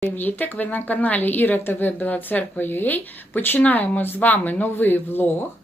Привітик! Ви на каналі Іра ТВ Біла Церква UA. Починаємо з вами новий влог.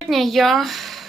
Сьогодні я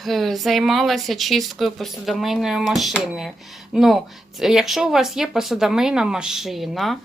е, займалася чисткою посудомийної машини. Ну, якщо у вас є посудомийна машина,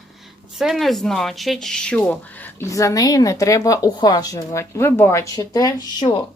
це не значить, що за нею не треба ухажувати. Ви бачите, що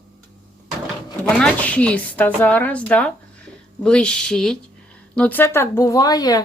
вона чиста зараз, да? блищить. Ну, це так буває,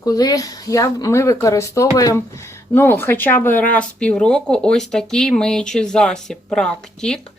коли я, ми використовуємо ну, хоча б раз в півроку ось такий миючий засіб. Практик.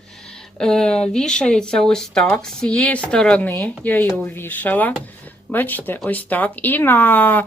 Е, вішається ось так, з цієї сторони. Я її увішала. Бачите, ось так. І на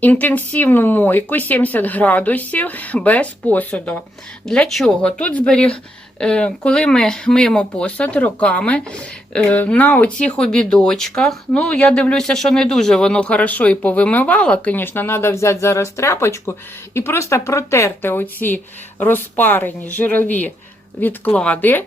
інтенсивну мойку 70 градусів без посуду. Для чого? Тут зберіг, е, коли ми миємо посуд руками е, на оцих обідочках. Ну, я дивлюся, що не дуже воно хорошо і повимивало. Звісно, треба взяти зараз тряпочку і просто протерти оці розпарені жирові відклади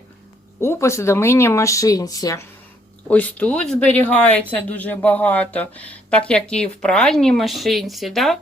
у посудомийній машинці. Ось тут зберігається дуже багато, так як і в пральній машинці. Да?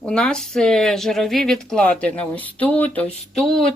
У нас е, жирові відкладини ось тут, ось тут.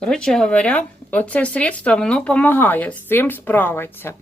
Коротше говоря, оце средство воно допомагає з цим справитися.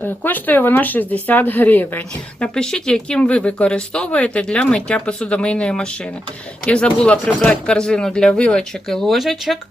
Е, Коштує воно 60 гривень. Напишіть, яким ви використовуєте для миття посудомийної машини. Я забула прибрати корзину для вилочок і ложечок.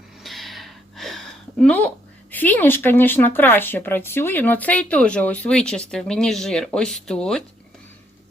Ну, фініш, звісно, краще працює, але цей теж ось вичистив мені жир ось тут.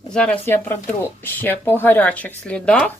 Зараз я протру ще по гарячих слідах.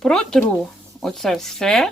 Протру оце все,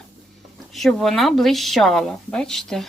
щоб вона блищала. Бачите?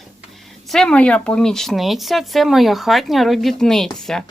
Це моя помічниця, це моя хатня робітниця.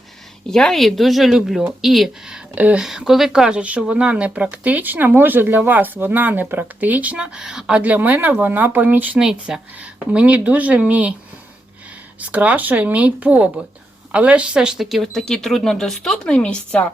Я її дуже люблю. І е, коли кажуть, що вона не практична, може для вас вона не практична, а для мене вона помічниця. Мені дуже мій скрашує мій побут. Але ж все ж таки, в такі труднодоступні місця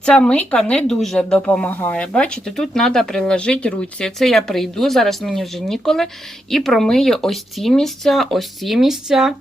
ця мийка не дуже допомагає. Бачите, тут треба приложити руці. Це я прийду, зараз мені вже ніколи, і промию ось ці місця, ось ці місця.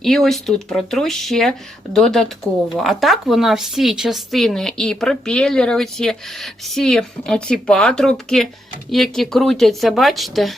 І ось тут протру ще додатково. А так вона всі частини і пропелери, оці, всі оці патрубки, які крутяться, бачите?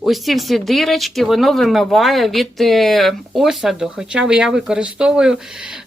Ось всі дирочки воно вимиває від е, осаду. Хоча я використовую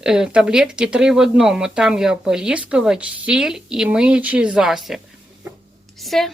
е, таблетки 3 в одному. Там є ополіскувач, сіль і миючий засіб. Все.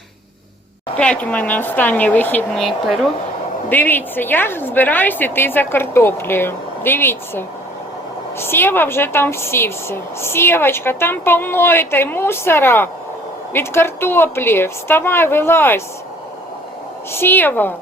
Опять у мене останній вихідний перу. Дивіться, я збираюся йти за картоплею. Дивіться. Сєва вже там всівся. Сєвочка, там повно этой мусора від картоплі. Вставай, вилазь. Сева.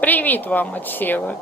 Привіт вам от Сева.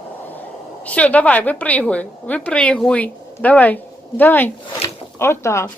Все, давай, випригуй, випригуй. Давай, давай. Отак.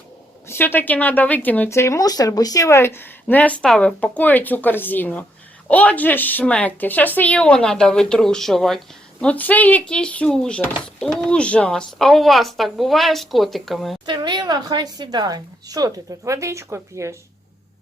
Все-таки треба викинути цей мусор, бо Сева не оставив в покої цю корзину. Отже, шмеки, зараз його треба витрушувати. Ну це якийсь ужас, ужас. А у вас так буває з котиками? Стелила, хай сідає. Що ти тут, водичку п'єш?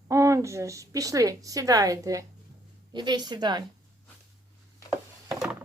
Отже ж, пішли, сідай йди. Іди сідай.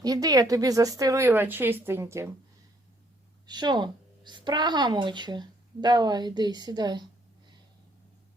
Іди, я тобі застелила чистеньким. Що, спрага моче? Давай, іди, сідай.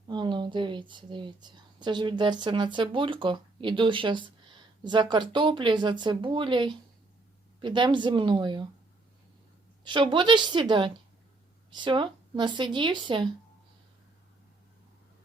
Ану, дивіться, дивіться. Це ж відерце на цибульку. Іду зараз за картоплею, за цибулею. Підемо зі мною. Що, будеш сідати? Все, насидівся?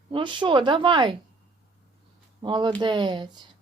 Ну що, давай. Молодець.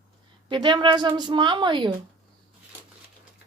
Підемо разом з мамою.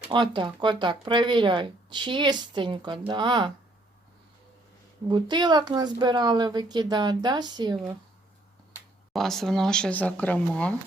Отак, отак, провіряй. Чистенько, да. Бутилок назбирали викидати, да, Сєва? Вас в наші закрома.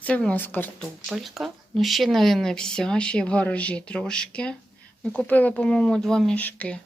Це в нас картопелька. Ну, ще не, не вся, ще в гаражі трошки. Ми купили, по-моєму, два мішки.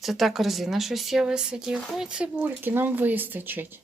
Це та корзина, що Сєва сидів. Ну і цибульки нам вистачить.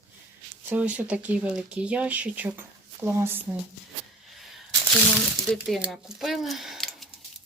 Це ось такий великий ящичок. Класний. Це нам дитина купила.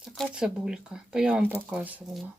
Така цибулька. Я вам показувала.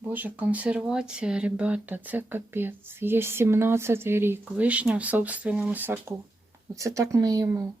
Боже, консервація, ребята, це капець. Є 17 рік. Вишня в собственному соку. Оце так ми їмо.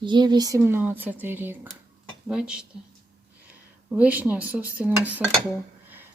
Є 18 рік. Бачите? Вишня в собственному соку.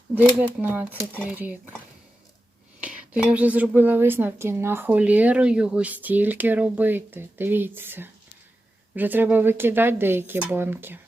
19 рік. То я вже зробила висновки на холєру його стільки робити. Дивіться. Вже треба викидати деякі банки.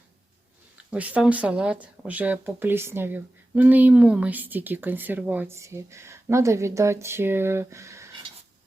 Ось там салат вже попліснявів. Ну, не їмо ми стільки консервації. Надо віддати е,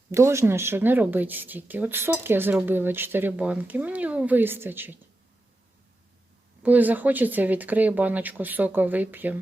должне, що не робить стільки. От сок я зробила 4 банки, мені його вистачить. Коли захочеться, відкрию баночку сока, вип'ємо.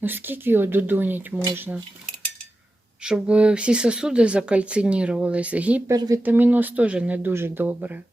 Ну скільки його додунять можна? Щоб всі сосуди закальцинірувалися. Гіпервітаміноз теж не дуже добре.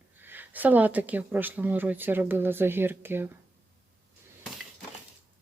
Салатик я в прошлому році робила з огірків.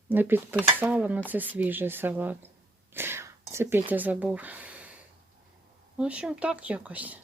Не підписала, але це свіжий салат. Це Петя забув. В общем, так якось.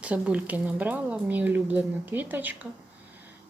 Цибульки набрала, мій улюблена квіточка.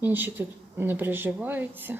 Інші тут не приживаються.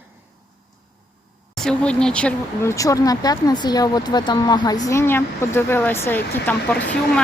Сьогодні чер- Чорна п'ятниця. Я от в этом магазині подивилася, які там парфюми.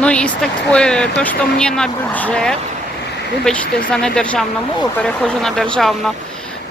Ну і з такої, то, що мені на бюджет. Вибачте за недержавну мову, переходжу на державну.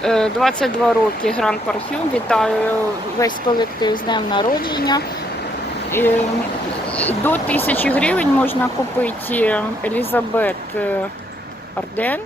Е, 22 роки Гранд Парфюм. Вітаю весь колектив з днем народження. Е, До 1000 гривень можна купити Елізабет е, Арден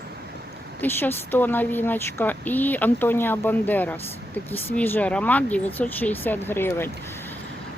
1100 новиночка і Антоніа Бандерас. Такий свіжий аромат 960 гривень.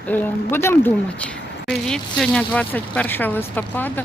Е, Будемо думати. Привіт! Сьогодні 21 листопада.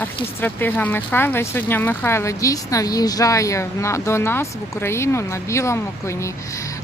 Архістратига Михайла. Сьогодні Михайло дійсно в'їжджає до нас в Україну на білому коні.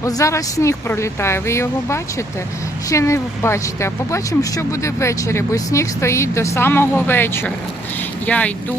От зараз сніг пролітає, ви його бачите? Ще не бачите, а побачимо, що буде ввечері, бо сніг стоїть до самого вечора. Я йду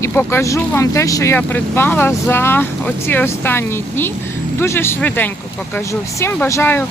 і покажу вам те, що я придбала за оці останні дні. Дуже швиденько покажу. Всім бажаю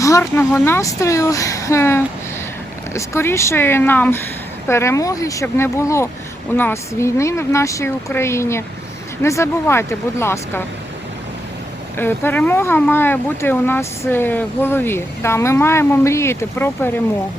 гарного настрою, е, скорішої нам перемоги, щоб не було у нас війни в нашій Україні. Не забувайте, будь ласка, перемога має бути у нас е, в голові. Да, ми маємо мріяти про перемогу.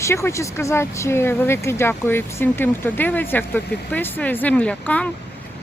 Ще хочу сказати е, велике дякую всім тим, хто дивиться, хто підписує, землякам,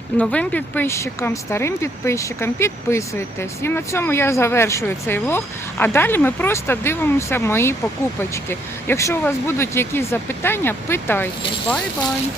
новим підписчикам, старим підписчикам. Підписуйтесь. І на цьому я завершую цей влог. А далі ми просто дивимося мої покупочки. Якщо у вас будуть якісь запитання, питайте. Бай-бай.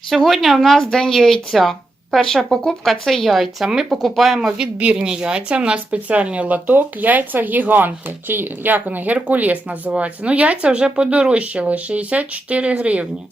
Сьогодні у нас день яйця. Перша покупка це яйця. Ми покупаємо відбірні яйця. У нас спеціальний лоток, яйця гіганти. Чи як вони? Геркулес називається. Ну, яйця вже подорожчали 64 гривні.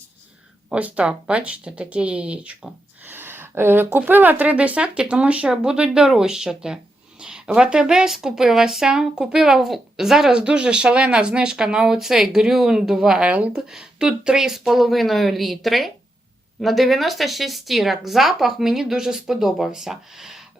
Ось так, бачите, таке яєчко. Е, Купила три десятки, тому що будуть дорожчати. В АТБ скупилася. Купила зараз дуже шалена знижка на оцей Gründwild. Тут 3,5 літри. На 96 стірок. Запах мені дуже сподобався.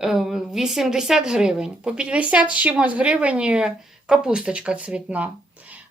Е, 80 гривень. По 50 з чимось гривень е, капусточка цвітна.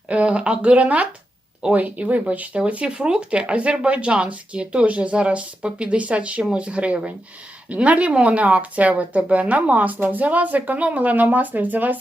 Е, А гранат, ой, і вибачте, оці фрукти азербайджанські, теж зараз по 50 чимось гривень. На лімони акція ВТБ, на масло. Взяла, зекономила на маслі, взяла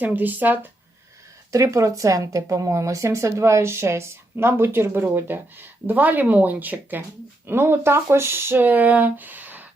73%, по-моєму, 72,6 на бутерброди. Два лімончики. Ну, також е, е,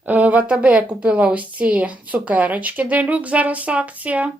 в АТБ я купила ось ці цукерочки, делюк зараз акція.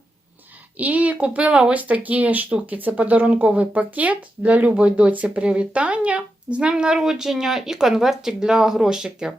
І купила ось такі штуки. Це подарунковий пакет для любої доці привітання з днем народження і конвертик для грошиків.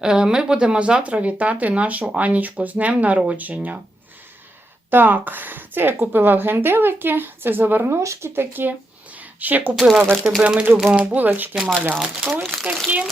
Е, Ми будемо завтра вітати нашу Анічку з днем народження. Так, це я купила в генделики, це завернушки такі. Ще купила в АТБ, ми любимо булочки малятка ось такі.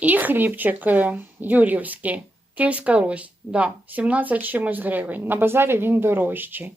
І хлібчик е, юрівський, Київська Русь, да, 17 чимось гривень. На базарі він дорожчий.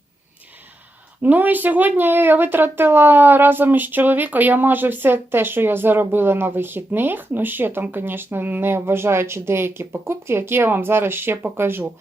Ну і сьогодні я витратила разом із чоловіком, я майже все те, що я заробила на вихідних. Ну, ще там, звісно, не вважаючи деякі покупки, які я вам зараз ще покажу.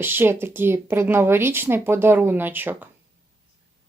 Ще такий предноворічний подаруночок.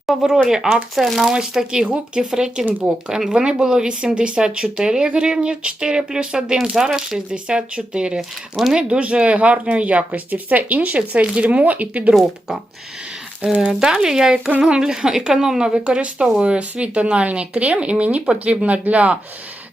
В Аврорі акція на ось такі губки Фрекінбук. Вони було 84 гривні 4 плюс 1, зараз 64. Вони дуже гарної якості. Все інше це дерьмо і підробка. Е, Далі я економно використовую свій тональний крем, і мені потрібно для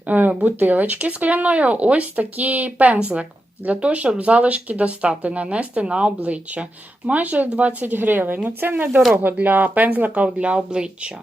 е, бутилочки скляної ось такий пензлик. Для того, щоб залишки достати, нанести на обличчя. Майже 20 гривень. Ну, це недорого для пензлика для обличчя.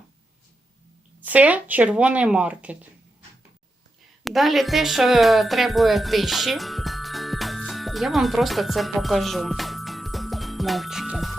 Це червоний маркет. Далі те, що треба требує тиші. Я вам просто це покажу. Мовчки.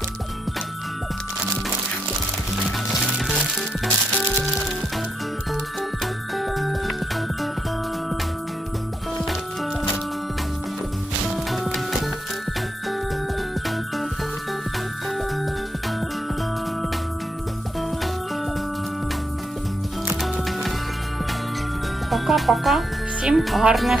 Пока-пока. Всім гарних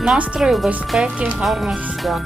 настрою, безпеки, гарних свят.